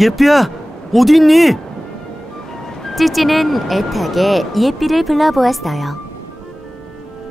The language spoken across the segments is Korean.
예삐야, 어디 있니? 찌찌는 애타게 예삐를 불러보았어요.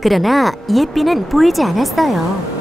그러나 예삐는 보이지 않았어요.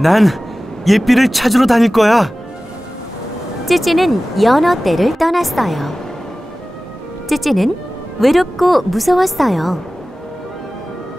난 예삐를 찾으러 다닐 거야. 찌찌는 연어 떼를 떠났어요. 찌찌는 외롭고 무서웠어요.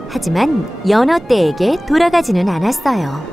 하지만 연어 떼에게 돌아가지는 않았어요.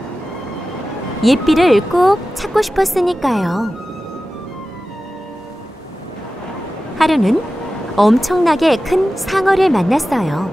예삐를 꼭 찾고 싶었으니까요. 하루는 엄청나게 큰 상어를 만났어요.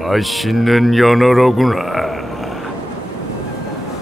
맛있는 연어로구나.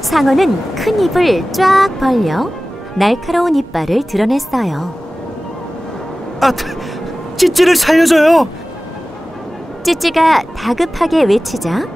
상어는 큰 입을 쫙 벌려 날카로운 이빨을 드러냈어요. 아, 찌찌를 살려줘요. 찌찌가 다급하게 외치자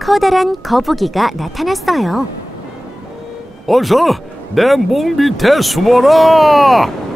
커다란 거북이가 나타났어요. 어서 내목 밑에 숨어라.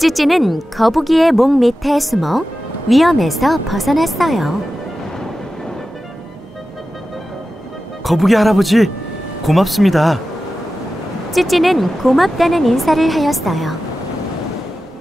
찌찌는 거북이의 목 밑에 숨어 위험에서 벗어났어요. 거북이 할아버지, 고맙습니다. 찌찌는 고맙다는 인사를 하였어요.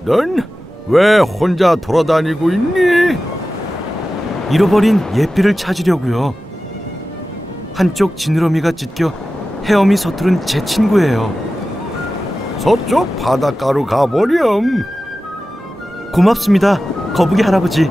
넌 왜 혼자 돌아다니고 있니? 잃어버린 예삐를 찾으려고요. 한쪽 지느러미가 찢겨 헤엄이 서투른 제 친구예요. 서쪽 바닷가로 가보렴. 고맙습니다, 거북이 할아버지.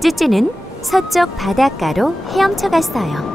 찌찌는 서쪽 바닷가로 헤엄쳐 갔어요.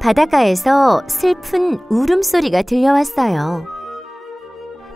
바닷가에서 슬픈 울음소리가 들려왔어요.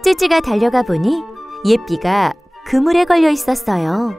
찌찌가 달려가 보니 예삐가 그물에 걸려 있었어요.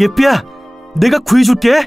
예삐야, 내가 구해줄게.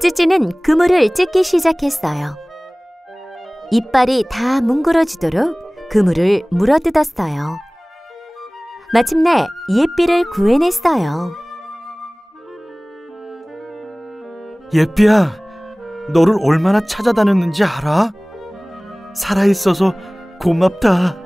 찌찌는 그물을 찢기 시작했어요. 이빨이 다 뭉그러지도록 그물을 물어뜯었어요. 마침내 예삐를 구해냈어요. 예삐야, 너를 얼마나 찾아다녔는지 알아? 살아있어서 고맙다.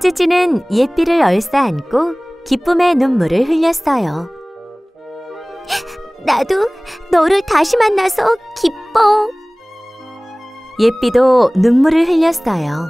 찌찌는 예삐를 얼싸안고 기쁨의 눈물을 흘렸어요. 나도 너를 다시 만나서 기뻐. 예삐도 눈물을 흘렸어요.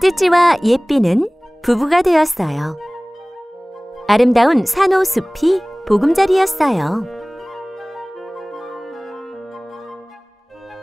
찌찌와 예삐는 부부가 되었어요. 아름다운 산호숲이 보금자리였어요.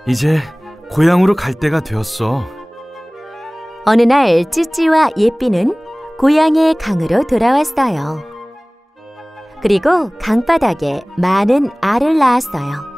이제 고향으로 갈 때가 되었어. 어느 날 찌찌와 예삐는 고향의 강으로 돌아왔어요. 그리고 강바닥에 많은 알을 낳았어요.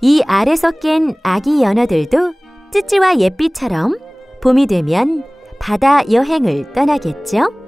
이 알에서 깬 아기 연어들도 찌찌와 예삐처럼 봄이 되면 바다 여행을 떠나겠죠?